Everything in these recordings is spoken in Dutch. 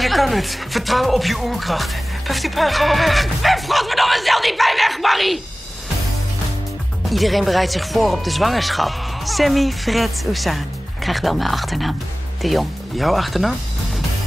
je kan het. Vertrouw op je oerkrachten. Puf die pijn gewoon weg. Godverdomme, stel die pijn weg, Marie! Iedereen bereidt zich voor op de zwangerschap. Sammy Fred Oesaan. Ik krijg wel mijn achternaam. De Jong. Jouw achternaam?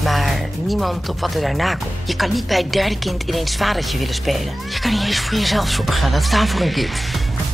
Maar niemand op wat er daarna komt. Je kan niet bij het derde kind ineens vadertje willen spelen. Je kan niet eens voor jezelf zorgen. Dat staan voor een kind.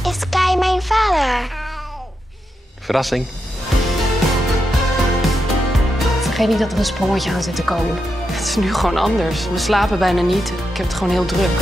Is Kai mijn vader? Verrassing. Vergeet niet dat er een sprongetje aan zit te komen. Het is nu gewoon anders. We slapen bijna niet. Ik heb het gewoon heel druk.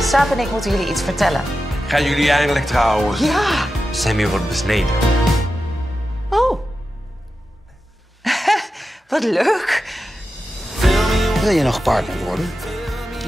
Saap en ik moeten jullie iets vertellen. Gaan jullie eindelijk trouwen? Ja. Sammy wordt besneden. Oh. Wat leuk. Wil je nog partner worden?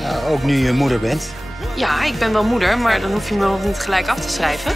Ja, ook nu je moeder bent. Ja, ik ben wel moeder, maar dan hoef je me nog niet gelijk af te schrijven.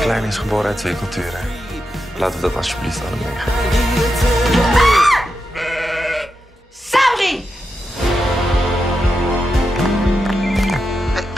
Klein is geboren uit twee culturen. Laten we dat alsjeblieft waar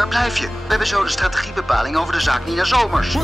blijf je? We hebben zo de strategiebepaling over de zaak Nina Zomers.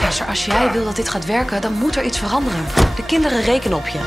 Luister, als jij wil dat dit gaat werken, dan moet er iets veranderen. De kinderen rekenen op je.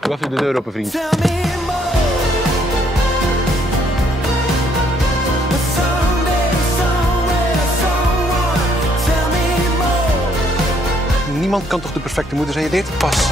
Doe even de deur open, vriend. Niemand kan toch de perfecte moeder zijn? Je deed het pas.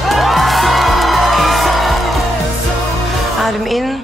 Adem in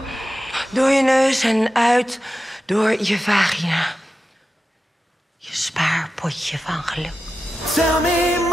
door je neus en uit door je vagina. Je spaarpotje van geluk. Tell me